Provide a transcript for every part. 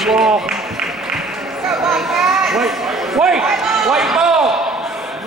White ball. Wait, wait, white ball.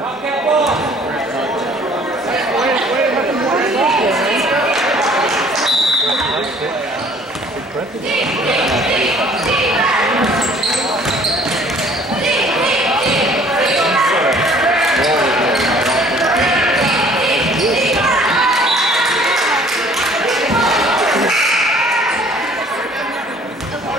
Knock that ball.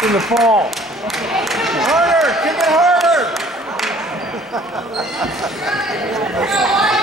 Action the fall. Harder! Kick it harder!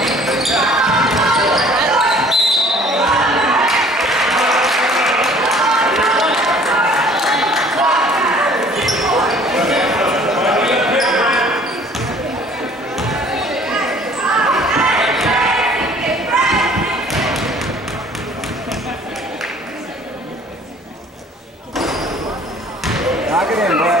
in, Brad.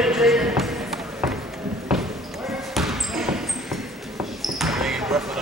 Brooklyn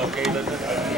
okay, Linda?